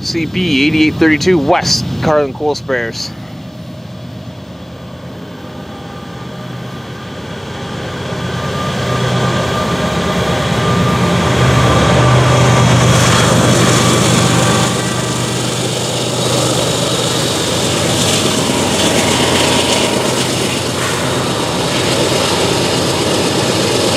CB 8832 West, Carlin Coal Spares.